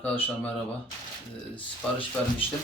Arkadaşlar merhaba. Ee, sipariş vermiştim.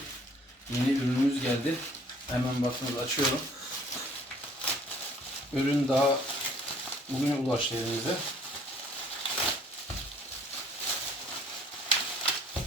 Yeni ürünümüz geldi. Hemen bakınız açıyorum. Ürün daha bugün ulaştı elimize.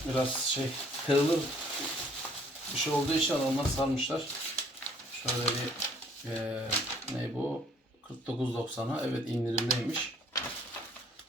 Biraz şey kırılır bir şey olduğu için adamlar sarmışlar. Şöyle bir eee ne bu? 49.90'a evet indirimdeymiş.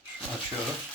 Şunu açıyoruz.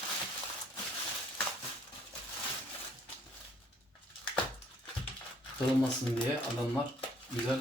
Kırılmasın diye adamlar güzel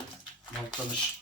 bantlamış.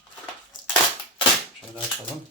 Şöyle açalım.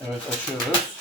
Evet açıyoruz.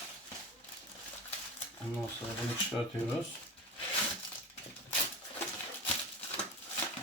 Ondan sonra bunu çıkartıyoruz.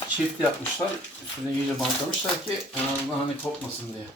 Çift yapmışlar. Üstüne iyice bantlamışlar ki en azından hani kopmasın diye.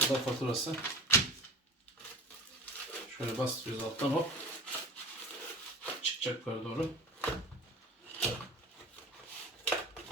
Bu da faturası. Şöyle bastırıyoruz alttan hop çıkacak yukarı doğru.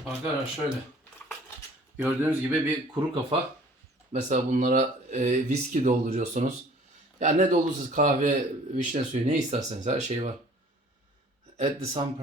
Arkadaşlar şöyle. Gördüğünüz gibi bir kuru kafa. Mesela bunlara e, viski dolduruyorsunuz. Ya ne doldurursunuz kahve, vişne suyu ne isterseniz her şey var. Add the some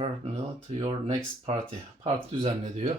to your next party. Parti düzenle diyor.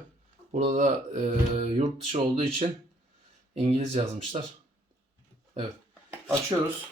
Burada da e, yurt dışı olduğu için İngilizce yazmışlar. Evet. Açıyoruz.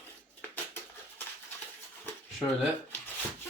Şöyle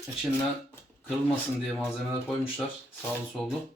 İçinden kırılmasın diye malzemeler koymuşlar. Sağlı sollu.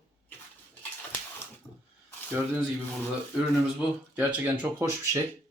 Gördüğünüz gibi burada ürünümüz bu. Gerçekten çok hoş bir şey.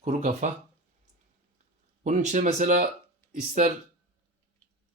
Kuru kafa. Bunun içine mesela ister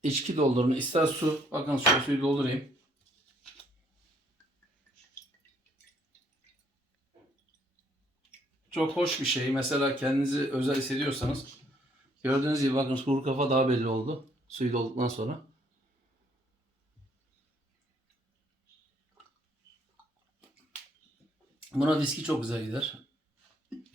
içki doldurun, ister su. Bakın suyu doldurayım. Çok hoş bir şey. Mesela kendinizi özel hissediyorsanız gördüğünüz gibi bakın kuru kafa daha belli oldu. Suyu dolduktan sonra. Buna viski çok güzel gider.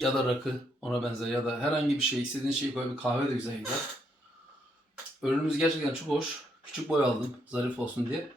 Ya da rakı ona benzer ya da herhangi bir şey istediğin şeyi koy bir kahve de güzel gider. Ürünümüz gerçekten çok hoş. Küçük boy aldım zarif olsun diye.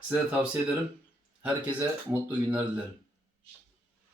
Size tavsiye ederim. Herkese mutlu günler dilerim.